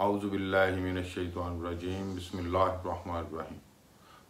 आउज़बिल्लिमिनशैतरजीम बसमीम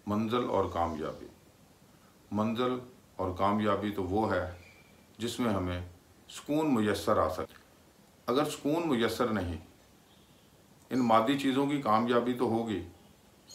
मंजिल और कामयाबी। मंजिल और कामयाबी तो वो है जिसमें हमें सुकून मैसर आ सके। अगर सुकून मैसर नहीं, इन मादी चीज़ों की कामयाबी तो होगी,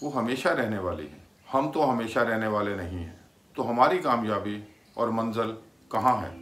वो हमेशा रहने वाली है। हम तो हमेशा रहने वाले नहीं हैं। तो हमारी कामयाबी और मंजिल कहाँ है?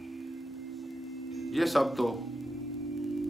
ये सब तो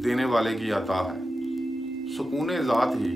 देने वाले की अता है। सुकून ज़ात ही।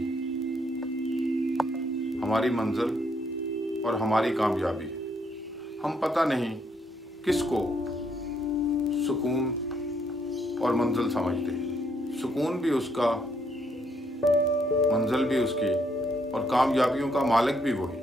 हमारी मंजिल और हमारी कामयाबी। है हम पता नहीं किसको सुकून और मंजिल समझते हैं। सुकून भी उसका, मंजिल भी उसकी और कामयाबियों का मालिक भी वही।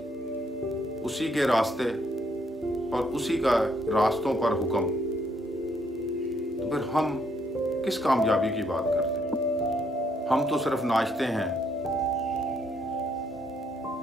उसी के रास्ते और उसी का रास्तों पर हुक्म। तो फिर हम किस कामयाबी की बात करते हैं हम तो सिर्फ़ नाचते हैं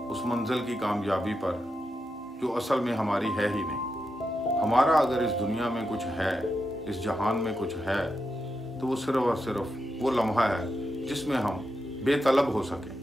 उस मंजिल की कामयाबी पर, जो असल में हमारी है ही नहीं। हमारा अगर इस दुनिया में कुछ है, इस जहान में कुछ है तो वो सिर्फ़ और सिर्फ़ वो लम्हा है जिसमें हम बेतलब हो सकें।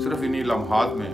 सिर्फ़ इन्हीं लम्हात में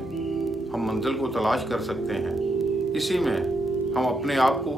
हम मंजिल को तलाश कर सकते हैं। इसी में हम अपने आप को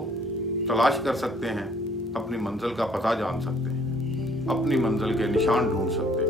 तलाश कर सकते हैं, अपनी मंजिल का पता जान सकते हैं, अपनी मंजिल के निशान ढूंढ सकते हैं।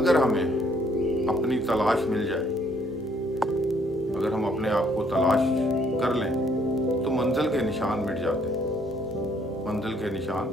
अगर हमें अपनी तलाश मिल जाए, अगर हम अपने आप को तलाश कर लें तो मंजिल के निशान मिट जाते हैं। मंजिल के निशान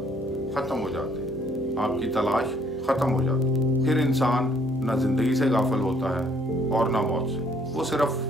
ख़त्म हो जाते हैं। आपकी तलाश ख़त्म हो जाती है। फिर इंसान न ज़िंदगी से गाफल होता है और ना मौत से। वो सिर्फ़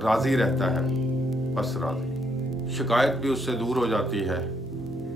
राज़ी रहता है, बस राज़ी। शिकायत भी उससे दूर हो जाती है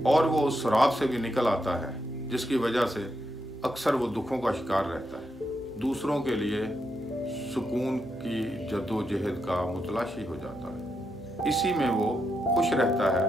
और वो उस रात से भी निकल आता है, जिसकी वजह से अक्सर वो दुखों का शिकार रहता है। दूसरों के लिए सुकून की जद्दोजहद का मुतलाशी हो जाता है। इसी में वो खुश रहता है।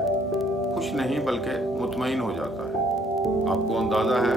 खुश नहीं बल्कि मुतमिन हो जाता है। आपको अंदाज़ा है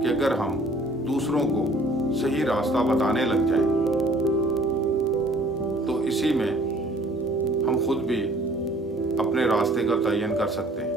कि अगर हम दूसरों को सही रास्ता बताने लग जाएँ तो इसी में हम खुद भी अपने रास्ते का तयन कर सकते हैं।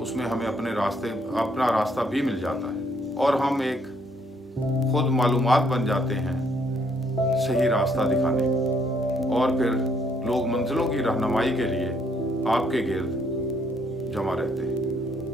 उसमें हमें अपने रास्ते, अपना रास्ता भी मिल जाता है। और हम एक खुद मालूम बन जाते हैं सही रास्ता दिखाने। और फिर लोग मंजिलों की रहनुमाई के लिए आपके गिर्द जमा रहते हैं।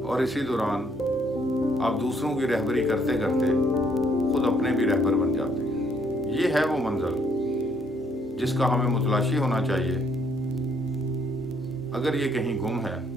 और इसी दौरान आप दूसरों की रहबरी करते करते खुद अपने भी रहबर बन जाते हैं। ये है वो मंजिल जिसका हमें मुतलाशी होना चाहिए। अगर ये कहीं गुम है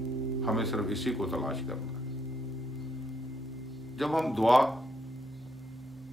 हमें सिर्फ़ इसी को तलाश करना है। जब हम दुआ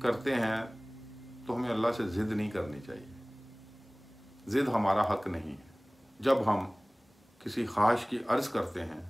करते हैं तो हमें अल्लाह से ज़िद नहीं करनी चाहिए। ज़िद हमारा हक नहीं है। जब हम किसी ख्वाहिश की अर्ज़ करते हैं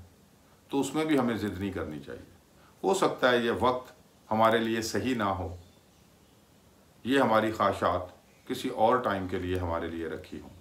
तो उसमें भी हमें ज़िद नहीं करनी चाहिए। हो सकता है ये वक्त हमारे लिए सही ना हो। ये हमारी ख्वाहिशात किसी और टाइम के लिए हमारे लिए रखी हों।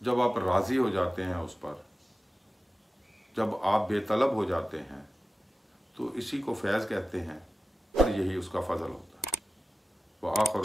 जब आप राज़ी हो जाते हैं उस पर जब आप बेतलब हो जाते हैं तो इसी को फैज़ कहते हैं, और यही उसका फ़ज़ल होता है। व आखिर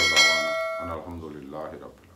अनिल रब्बिल